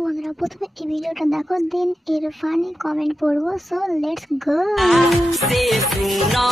বন্ধুরা প্রথমে এই ভিডিওটা দেখো দেন এর ফানি কমেন্ট পড়বো সো লেটস গো से सुना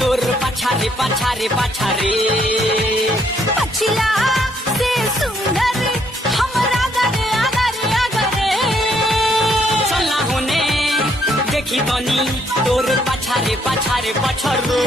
तोर पछारे पछारे पछारे पछिला से सुंदर हमरा गरे अगरे अगरे चला होने देखी बनी तोर पछारे पछारे पछारे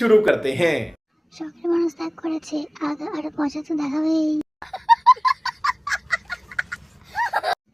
शुरू करते हैं শখের মানুষ ত্যাগ করেছে আগে আর পচা তো দেখাবেই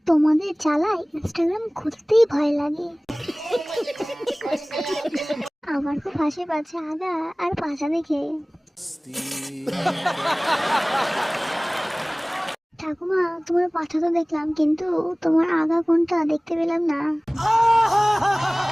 তোমাদের চালায় ইনস্টাগ্রাম খুলতেই ভয় লাগে আমার খুব হাসি পাচ্ছে আগা আর পাছা দেখে ঠাকুমা তোমার পাছা তো দেখলাম কিন্তু তোমার আগা কোনটা দেখতে পেলাম না দিদা